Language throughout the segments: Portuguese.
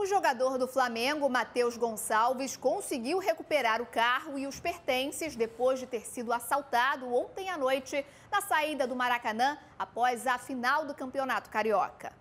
O jogador do Flamengo, Matheus Gonçalves, conseguiu recuperar o carro e os pertences depois de ter sido assaltado ontem à noite na saída do Maracanã após a final do Campeonato Carioca.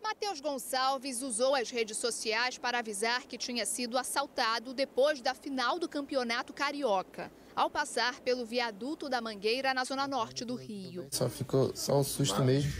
Matheus Gonçalves usou as redes sociais para avisar que tinha sido assaltado depois da final do Campeonato Carioca, ao passar pelo viaduto da Mangueira na zona norte do Rio. Só ficou só um susto mesmo.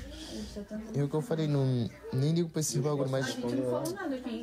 E o que eu falei, não, nem ligo para esse bagulho, mas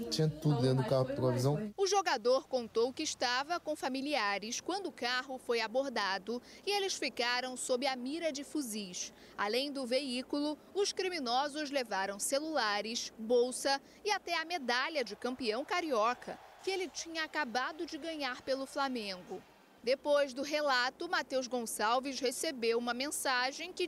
tinha tudo dentro do carro pela visão. O jogador contou que estava com familiares quando o carro foi abordado e eles ficaram sob a mira de fuzis. Além do veículo, os criminosos levaram celulares, bolsa e até a medalha de campeão carioca, que ele tinha acabado de ganhar pelo Flamengo. Depois do relato, Matheus Gonçalves recebeu uma mensagem que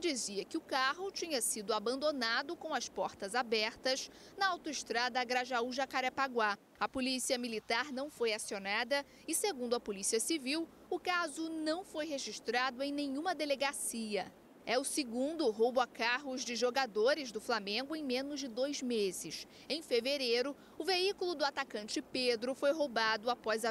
dizia que o carro tinha sido abandonado com as portas abertas na autoestrada Grajaú-Jacarepaguá. A polícia militar não foi acionada e, segundo a Polícia Civil, o caso não foi registrado em nenhuma delegacia. É o segundo roubo a carros de jogadores do Flamengo em menos de dois meses. Em fevereiro, o veículo do atacante Pedro foi roubado após a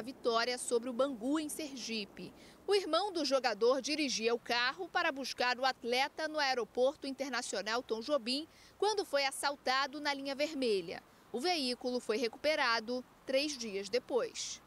vitória sobre o Bangu em Sergipe. O irmão do jogador dirigia o carro para buscar o atleta no aeroporto internacional Tom Jobim quando foi assaltado na linha vermelha. O veículo foi recuperado três dias depois.